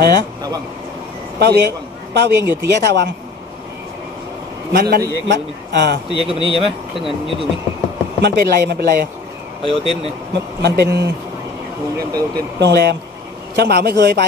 อะไรนะตาวังป้าเวียงป้าเวียงอยู่ที่แยกท่าวัง มันมันมันอ่าที่แยกอยู่วันนี้ใช่ไหมถ้าเงินยืนอยู่นี่มันเป็นไรมันเป็นไรไบโอเทนเนี่ยมันมันเป็นโรงเรียนไบโอเทนโรงแรม ช่างบ่าวไม่เคยไป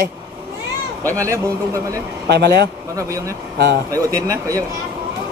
ไปมาแล้วมึงตรงไปมาแล้วไปมาแล้วมันมาเวียงนะอ่าไบโอเทนนะไปยัง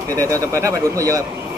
แต่แต่แต่แต่ไปถ้าไปโดนก็เยอะ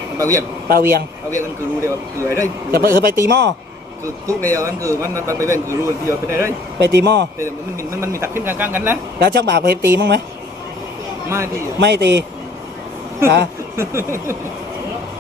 มันไปเวียงป้าเวียงไปเวียงกันคือรู้เดียวคืออะไรได้จะไปคือไปตีหม้อ คือทุกเดียวกันคือมันมันไปเวียงคือรู้เดียวเป็นอะไรได้ไปตีหม้อแต่มันมีมันมันมีตักขึ้นกลางๆกันนะแล้วช่างบ่าวเคยตีมั้างไหมมาที่ไม่ตีฮะ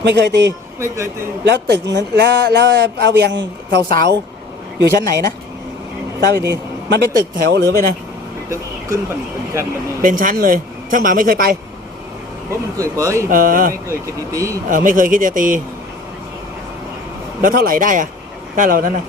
ไม่เคยตี ไม่เคยตี แล้วตึกนั้นแล้วแล้วป้าเวียงสาวๆอยู่ชั้นไหนนะทราบอีกทีมันเป็นตึกแถวหรือเป็นไงตึกขึ้นเป็นเป็นชั้นมันนี่เป็นชั้นเลย ช่างบ่าวไม่เคยไปเพราะมันเคยเปยเออแต่ไม่เคยคิดตีเออไม่เคยคิดจะตี แล้วเท่าไหร่ได้อะ ถ้าเรานั้นนะ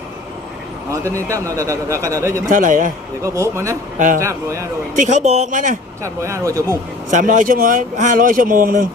อ๋อตอนนี้ตั้มเราราคาได้ใช่ไหมเท่าไหร่ได้เดี๋ยวก็โบกมันนะเออสามร้อยห้าร้อยที่เขาบอกมานะสามร้อยห้าร้อยจมูกสามร้อยชั่วโมงห้าร้อยชั่วโมงหนึ่ง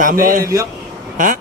สามร้อยเลือกฮะ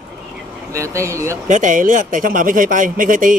แล้วเต้เลือกแล้วแต่เลือกแต่ช่างบ่าวไม่เคยไป ไม่เคยตี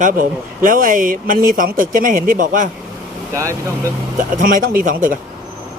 ครับผม แล้วไอ้มันมีสองตึกใช่ไหมเห็นที่บอกว่าใช่ไม่ต้องตึกทำไมต้องมีสองตึกอะ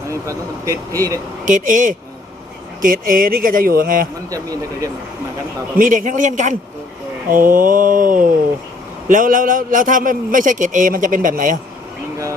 อันนี้ฟังมันติดที่เลยเกรดเอเกรดเอนี่ก็จะอยู่ยังไงมันจะมีในเรียนมากันมีเด็กนักเรียนกัน โอ้แล้วแล้วแล้วแล้วถ้าไม่ไม่ใช่เกรดเอมันจะเป็นแบบไหนอะมันก็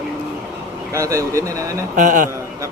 การใส่หัวเทียนในนั้นนะเออเออครับ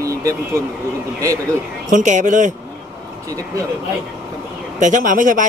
มีแบบชวนหรือคุณเทไปด้วยคนแก่ไปเลย ชีเด็กเพื่อแต่ช่างบ่าวไม่เคยไป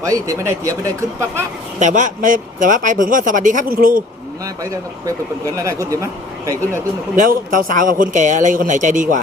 ไปแต่ไม่ได้เตียไม่ได้ขึ้นปั๊บปั๊บแต่ว่าไม่แต่ว่าไปถึงก็สวัสดีครับคุณครู ไม่ไปกันไปเปิดเปิดแล้วได้คนเดียวมั้ยใครขึ้นได้ขึ้นแล้วสาวๆกับคนแก่อะไรคนไหนใจดีกว่า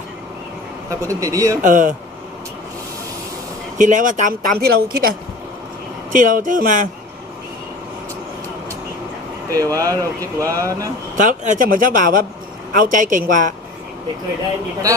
ถ้าพูดถึงตีดีเออ คิดแล้วว่าตามตามที่เราคิดอะ ที่เราเจอมาแต่ว่าเราคิดว่านะเจ้าเอ่อเจ้าเหมือนเจ้าบ่าวว่า เอาใจเก่งกว่าถ้า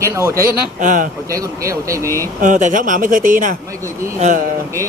เกณฑ์โอ้ใจนะเออ โอ้ใจคนเก๋โอ้ใจเมย์เออแต่เจ้าบ่าวไม่เคยตีนะ ไม่เคยดีเออ คนเก๋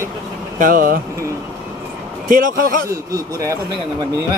เขาเหรอที่เราเขาเขา คือคือผู้ใดคนไม่กันวันนี้ไหม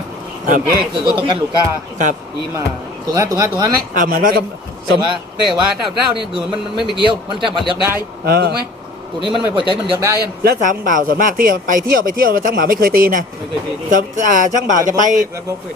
ครัคบ นเก๋คือก็ต้องการลูกกาครับอีมาตรงนั้นตรงนั้นตรงนั้นนะอ่าเหมือนว่าสมสแต่ม ว่าแต่ว่าเจ้าเจ้านี่คือมันมันไม่เกี่ยวมันสามารถเลือกได้เออ ถูกไหม ตัวนี้มันไม่พอใจมันเลือกได้อันแล้วสาวบ่าวส่วนมากที่ไปเที่ยวไปเที่ยวช่างบ่าวไม่เคยตีนะไม่เคยดีแต่อ่าช่างบ่าวจะไป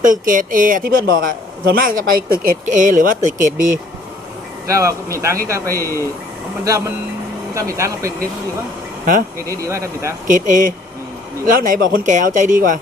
ตึกเกรดเอะที่เพื่อนบอกอะส่วนมากจะไปตึกเกรดเอหรือว่าตึกเกรดบีถ้าว่ามีตังค์นี่ก็ไปมันถ้ามันถ้ามีตังค์ก็เป็นเรียนดีว่าฮะเรียนดีว่าถ้ามีตังค์เกรดเออืมมีแล้วไหนบอกคนแก่เอาใจดีกว่า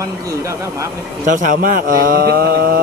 มันคือเจ้าเจ้าหมาเลยสาวๆมากเอ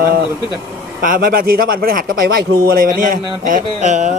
มันอคือมันพิกัน ป่าไม่บางทีถ้าวันพฤหัสก็ไปไหว้ครูอะไรวันเนี้ยมันเอพิอกันเออ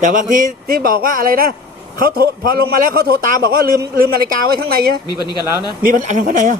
แต่บางทีที่บอกว่าอะไรนะเขาโทรพอลงมาแล้วเขาโทรตามบอกว่าลืมลืมนาฬิกาไว้ข้างในนะมีวันนี้กันแล้วนะ มีปัญหาข้างในอะ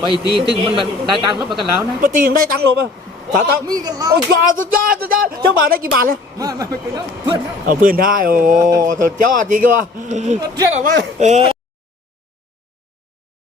ไปตีถึงมันมันได้ตังค์แล้วประกันแล้วนะปกติยังได้ตังค์หลบอะสาวเต้ามีกันแล้วโอ้ยอดสุดยอดสุดยอดเจ้าบ่าวได้กี่บาทเลยมามาไปกันแล้วเพื่อนเอาเพื่อนได้โอ้สุดยอดจริงว่ะเรียกออกมาเออ